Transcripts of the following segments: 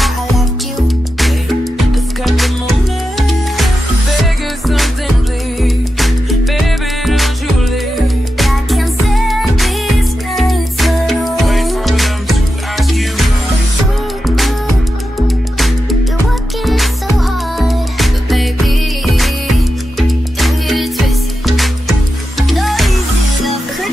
I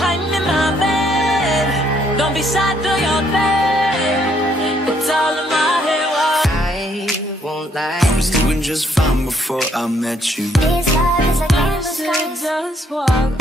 I'm in my bed. Don't be sad through your thing. It's all in my head. Why I won't lie. I was doing just fine before I met you. These guys, I just walk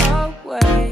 away.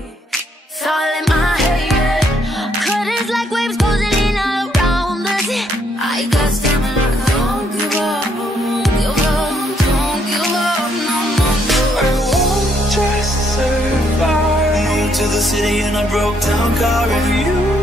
city in a broke down car. And you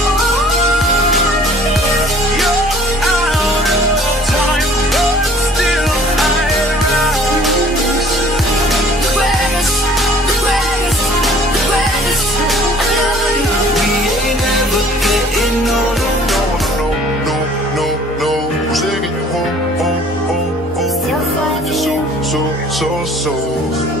sou, sou.